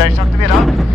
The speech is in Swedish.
Stage aktiverad.